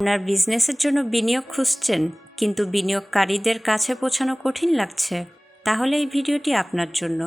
আপনার বিজনেসের জন্য বিনিয়োগ খুঁজছেন, কিন্তু বিনিয়োগকারীদের কাছে পৌঁছানো কঠিন লাগছে। তাহলে এই ভিডিওটি আপনার জন্য।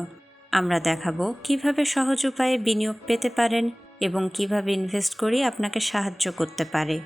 আমরা দেখাবো কীভাবে সহজ উপায়ে বিনিয়োগ পেতে পারেন এবং কীভাবে ইনভেস্ট করি আপনাকে সাহায্য করতে পারে।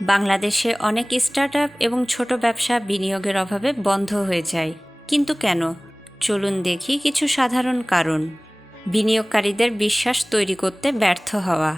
বাংলাদেশে অনেক স্টার্টআপ এবং ছোট ব্যবসা বিনিয়োগের অভাবে বন্ধ হয়ে যায়। কিন্তু কেন? চলুন দেখি কিছু সাধারণ কারণ। বিনিয়োগকারীদের বিশ্বাস তৈরি করতে ব্যর্থ হওয়া।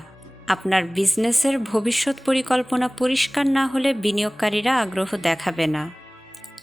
আপনার বিজনেসের ভবিষ্যৎ পরিকল্পনা পরিষ্কার না হলে বিনিয়োগকারীরা আগ্রহ দেখাবে না।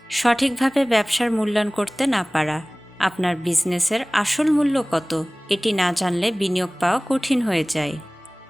সঠিকভাবে ব্যবসার মূল্যায়ন করতে না পারা। আপনার বিজনেসের আসল মূল্য কত, এটি না জানলে বিনিয়োগ পাওয়া কঠিন হয়ে যায়।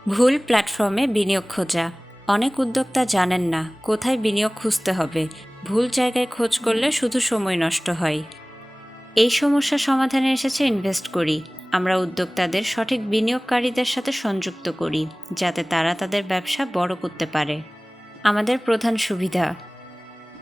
ভুল প্ল্যাটফর্মে বিনিয়োগ খোঁজা। অনেক উদ্যোক্তা জানেন না কোথায় বিনিয়োগ খুঁজতে হবে। ভুল জায়গায় খোঁজ করলে শুধু সময় নষ্ট হয়। এই সমস্যা সমাধানে এসেছে ইনভেস্ট করি। আমরা উদ্যোক্তাদের সঠিক বিনিয়োগকারীদের সাথে সংযুক্ত করি, যাতে তারা তাদের ব্যবসা বড় করতে পারে। আমাদের প্রধান সুবিধা,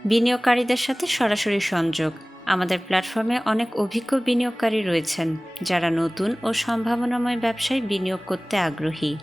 বিনিয়োগকারীদের সাথে সরাসরি সংযোগ। আমাদের প্ল্যাটফর্মে অনেক অভিজ্ঞ বিনিয়োগকারী রয়েছেন, যারা নতুন ও সম্ভাবনাময় ব্যবসায় বিনিয়োগ করতে আগ্রহী।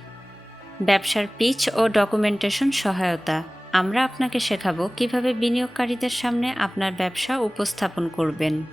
ব্যবসার পিচ ও ডকুমেন্টেশন সহায়তা। আমরা আপনাকে শেখাবো কীভাবে বিনিয়োগকারীদের সামনে আপনার ব্যবসা উপস্থাপন করবেন।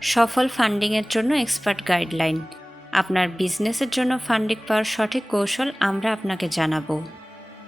সফল ফান্ডিংয়ের জন্য এক্সপার্ট গাইডলাইন। আপনার বিজনেসের জন্য ফান্ডিং পাওয়ার সঠিক কৌশল আমরা আপনাকে জানাব।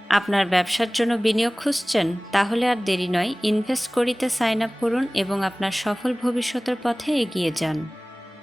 আপনার ব্যবসার জন্য বিনিয়োগ খুঁজছেন, তাহলে আর দেরি নয়, ইনভেস্ট করিতে সাইন আপ করুন এবং আপনার সফল ভবিষ্যতের পথে এগিয়ে যান।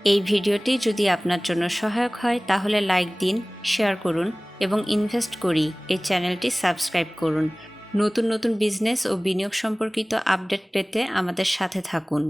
এই ভিডিওটি যদি আপনার জন্য সহায়ক হয়, তাহলে লাইক দিন, শেয়ার করুন এবং ইনভেস্ট করি। এই চ্যানেলটি সাবস্ক্রাইব করুন। নতুন নতুন বিজনেস ও বিনিয়োগ সম্পর্কিত আপডেট পেতে আমাদের সাথে থাকুন।